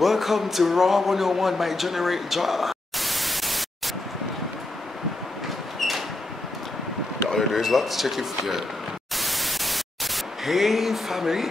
Welcome to Raw 101 by Generate Job. There's lots. Check if yeah. Hey family,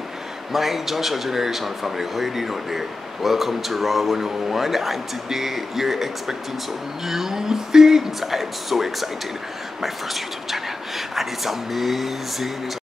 my Joshua Generation family, how you doing out there? Welcome to Raw 101 and today you're expecting some new things. I am so excited. My first YouTube channel and it's amazing. It's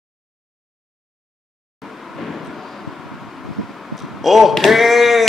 Oh, hey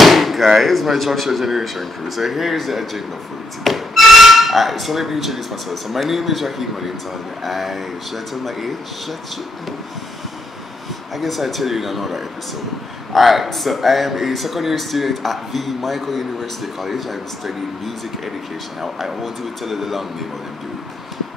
guys, my Joshua Generation crew. So here's the agenda for today. Alright, so let me introduce myself. So my name is Raheem Wellington. I should I tell my age? I, guess I'll tell you in another episode. Alright, so I am a second year student at the Mico University College. I'm studying music education. I, I won't even tell you the long name of them doing.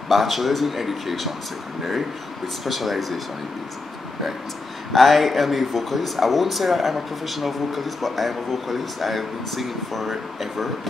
Bachelor's in Education Secondary with specialization in music. Right. I am a vocalist. I won't say I'm a professional vocalist, but I am a vocalist. I have been singing forever.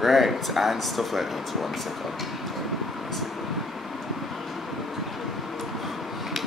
Right, and stuff like that. One second. One second.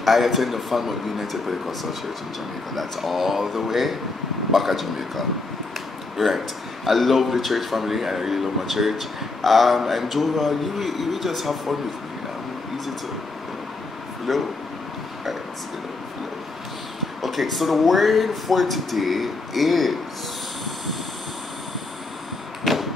I attend the Falmouth United Pentecostal Church in Jamaica. That's all the way back at Jamaica. Right. I love the church family. I really love my church. Um, I'm Joel. You, you just have fun with me. I'm easy to, you know, flow. Right, you know. Okay, so the word for today is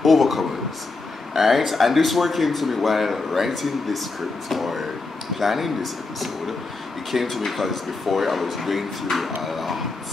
overcomers. Alright, and this word came to me while writing this script or planning this episode. It came to me because before I was going through a lot.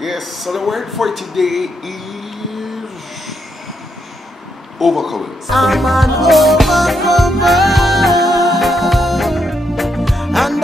Yes, so the word for today is overcomers. I'm an overcomer.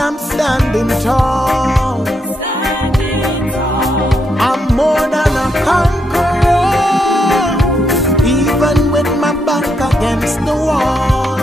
I'm standing tall. I'm more than a conqueror, even with my back against the wall.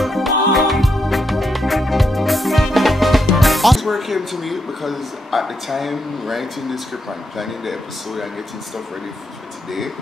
This word came to me because at the time writing the script and planning the episode and getting stuff ready for today,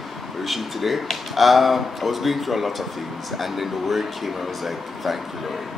shoot today, um, I was going through a lot of things and then the word came I was like, thank you Lord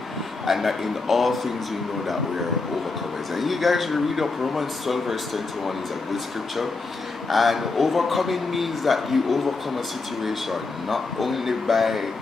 and that in all things we know that we are overcomers. And you guys should read up Romans 12 verse 21 is a good scripture. And overcoming means that you overcome a situation not only by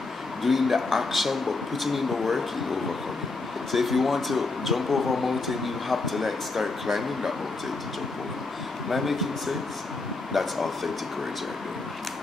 doing the action but putting in the work, you overcome it. So if you want to jump over a mountain, you have to like start climbing that mountain to jump over. Am I making sense? That's authentic words right there.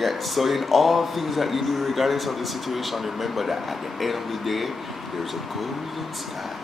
Yeah, so in all things that you do, regardless of the situation, remember that at the end of the day, there's a golden sky.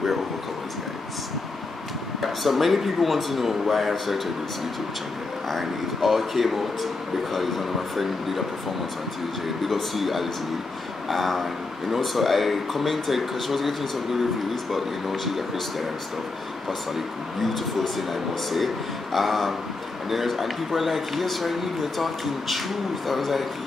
We're overcomers, guys. So many people want to know why I started this YouTube channel, and it all came out because one of my friends did a performance on TJ. Big up to Alice Lee. And you know, so I commented because she was getting some good reviews, but you know, she's a Christian and stuff. Apostolic, beautiful thing, I must say. Um, and there's and people are like, yes, right, you're talking truth. I was like,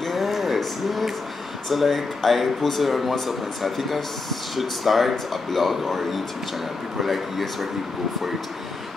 yes, yes. So like I posted on WhatsApp and said, I think I should start a blog or a YouTube channel. People are like, yes, right, go for it.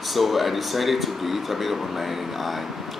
So I decided to do it. I made up my mind and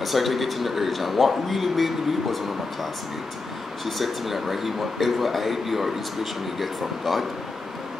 I started getting the urge. And what really made me do it was one of my classmates. She said to me that Raheem, whatever idea or inspiration you get from God,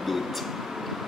do it.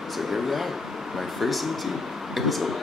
So here we are, my first YouTube episode.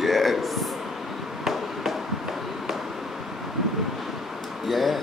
Yes. Yeah.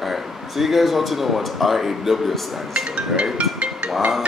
Alright, so you guys want to know what RAW stands for, right? Wow.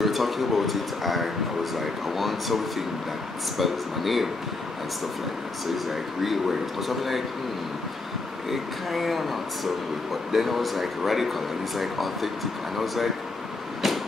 We were talking about it and I was like, I want something that spells my name and stuff like that. So it's like real. But I'm like, hmm it kind of not so good. But then I was like radical and it's like authentic. And I was like,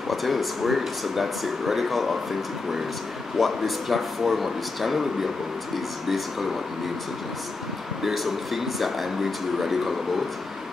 what else? Words. So that's it. Radical, authentic words. What this platform, what this channel will be about is basically what the name suggests. There are some things that I'm going to be radical about.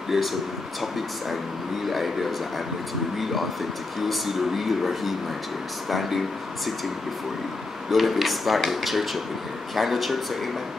There are some topics and real ideas that I'm going to be real authentic. You'll see the real Raheem right here, standing, sitting before you. Don't let me start the church up in here. Can the church say amen?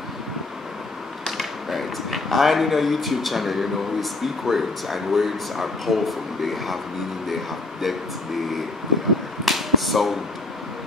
Right? And in a YouTube channel, you know, we speak words, and words are powerful. They have meaning, they have depth, they, they are sound.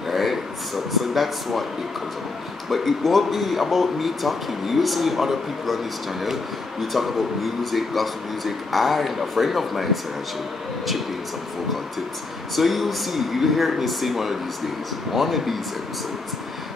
right? So, so that's what it comes about. But it won't be about me talking. You see other people on this channel. We talk about music, gospel music, and a friend of mine said I should chip in some vocal tips. So you'll see, you'll hear me sing one of these days, one of these episodes.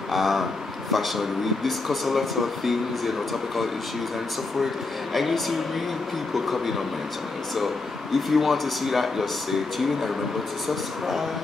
Um, fashion, we discuss a lot of things, you know, topical issues and so forth. And you see real people coming on my channel. So if you want to see that, just stay tuned and remember to subscribe.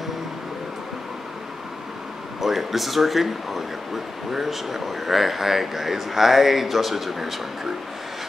Oh yeah, this is working? Oh yeah, where, where should I? Oh yeah, right. Hi guys, hi Joshua Generation Crew.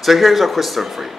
So here's a question for you.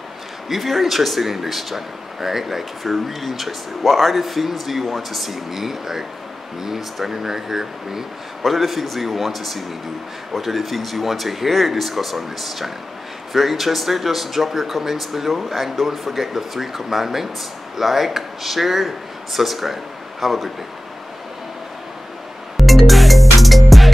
If you're interested in this channel, right? Like if you're really interested, what are the things do you want to see me, like me standing right here, me? What are the things that you want to see me do? What are the things you want to hear discuss on this channel? If you're interested, just drop your comments below and don't forget the three commandments. Like, share, subscribe. Have a good day.